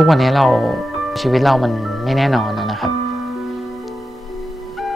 ทุกวันนี้เราชีวิตเรามันไม่แน่นอนนะครับ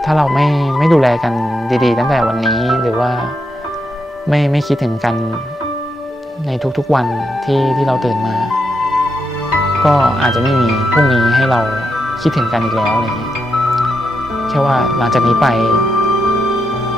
ถ้าเราไม่ไม่ดูแลกันดี ๆ ตั้งแต่วันนี้หรือว่าไม่ไม่คิดถึงกันในทุกๆวันที่ที่เราตื่นมา ก็อาจจะไม่มีพรุ่งนี้ให้เราคิดถึงกันอีกแล้วอะไรเงี้ยแค่ว่าหลังจากนี้ไป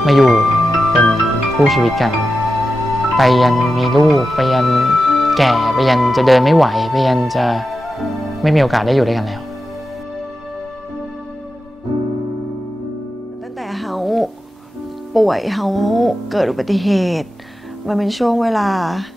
มาอยู่เป็นคู่ชีวิตกัน ไปยันมีลูก ไปยันแก่ ไปยันจะเดินไม่ไหว ไปยันจะ ไม่มีโอกาสได้อยู่ด้วยกันแล้ว ตั้งแต่เฮาป่วยเฮาเกิดอุบัติเหตุ มันเป็นช่วงเวลา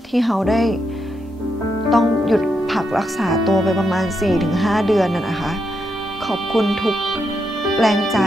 ที่เฮาได้ต้องหยุดพักรักษาตัวไปประมาณ 4-5 เดือนน่ะนะคะ ขอบคุณทุกแรงใจ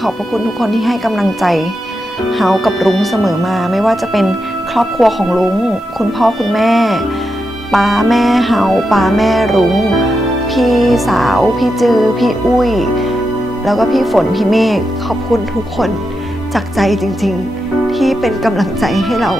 ขอบพระคุณทุกคนที่ให้กำลังใจเฮากับรุ้งเสมอมา ไม่ว่าจะเป็นครอบครัวของรุ้ง คุณพ่อคุณแม่ป้าแม่เฮาป้าแม่รุ้ง พี่สาว พี่จือ พี่อุ้ย แล้วก็พี่ฝนพี่เมฆขอบคุณทุกคนจากใจจริง ๆ ที่เป็นกำลังใจให้เรา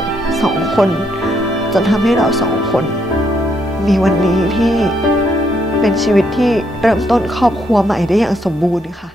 สองคน จนทำให้เราสองคน มีวันนี้ที่เป็นชีวิตที่เริ่มต้นครอบครัวใหม่ได้อย่างสมบูรณ์ค่ะ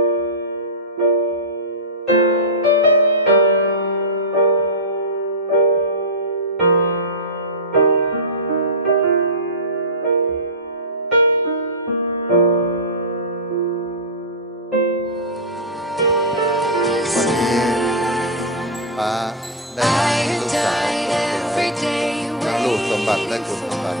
บัติและคุณสมบัติ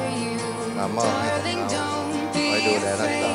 มามอบให้กับเขาไว้ดูแลรักษา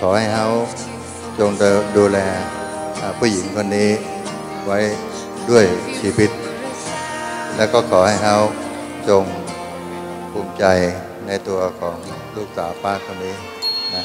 ขอให้เขาจงดูแลผู้หญิงคนนี้ไว้ด้วยชีวิต และก็ขอให้เขาจงภูมิใจในตัวของลูกสาวป้าคนนี้นะ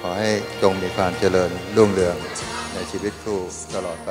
ขอให้จงมีความเจริญรุ่งเรืองในชีวิตคู่ตลอดไป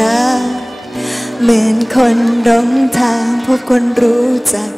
รัก เหมือนคนหลงทางพบคนรู้จัก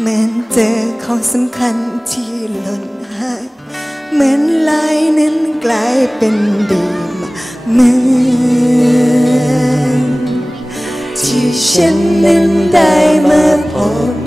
เหมือนเจอของสำคัญที่หล่นหายเหมือนลายนั้นกลายเป็นดีมเหมือนที่ฉันนั้นได้มาพบ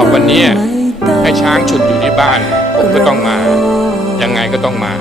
บอกวันนี้ให้ช้างฉุดอยู่ที่บ้าน ผมก็ต้องมา ยังไงก็ต้องมา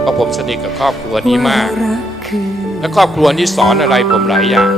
เพราะผมสนิทกับครอบครัวนี้มาก และครอบครัวนี้สอนอะไรผมหลายอย่าง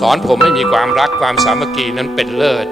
สอนผมให้มีความรักความสามัคคีนั้นเป็นเลิศ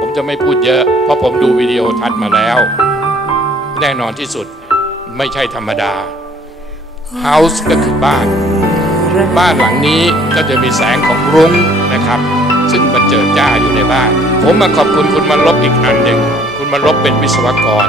ผมจะไม่พูดเยอะ เพราะผมดูวิดีโอทัศน์มาแล้ว แน่นอนที่สุดไม่ใช่ธรรมดา House ก็คือบ้าน บ้านหลังนี้ก็จะมีแสงของรุ้งนะครับ ซึ่งมันเจิดจ้าอยู่ในบ้าน ผมมาขอบคุณคุณมาลบอีกอันหนึ่ง คุณมาลบเป็นวิศวกร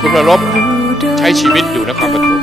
คุณมาลบใช้ชีวิตอยู่นครปฐม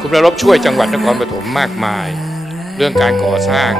คุณมาลบช่วยจังหวัดนครปฐมมากมาย เรื่องการก่อสร้าง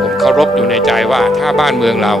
ผมเคารพอยู่ในใจว่าถ้าบ้านเมืองเรา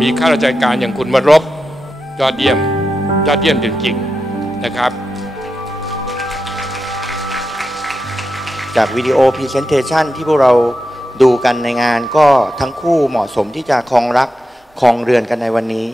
มีข้าราชการอย่างคุณมารบยอดเยี่ยมยอดเยี่ยมจริงๆนะครับจากวิดีโอ presentation ที่พวกเรา ดูกันในงานก็ทั้งคู่เหมาะสมที่จะครองรักครองเรือนกันในวันนี้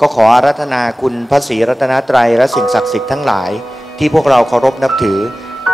ก็ขออาราธนาคุณพระศรีรัตนตรัยและสิ่งศักดิ์สิทธิ์ทั้งหลาย ที่พวกเราเคารพนับถือ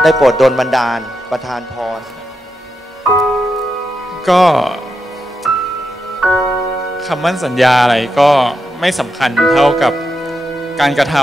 ได้โปรดดลบันดาลประทานพร ก็คำมั่นสัญญาอะไรก็ไม่สำคัญเท่ากับการกระท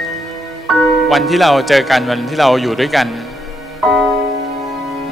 ำวันที่เราเจอกันวันที่เราอยู่ด้วยกัน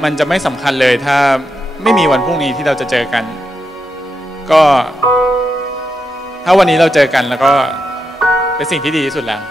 มันจะไม่สำคัญเลยถ้า ไม่มีวันพรุ่งนี้ที่เราจะเจอกัน ก็ ถ้าวันนี้เราเจอกันแล้วก็เป็นสิ่งที่ดีที่สุดแล้ว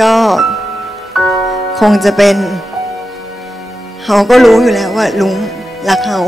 ก็คงจะเป็นเฮาก็รู้อยู่แล้วว่าลุงรักเฮา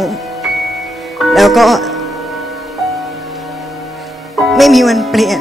แล้วก็ ไม่มีวันเปลี่ยน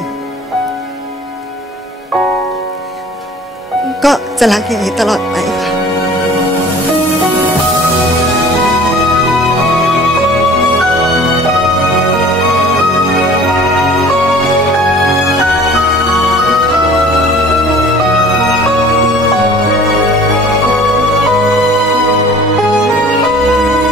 ก็จะรักอย่างนี้ตลอดไป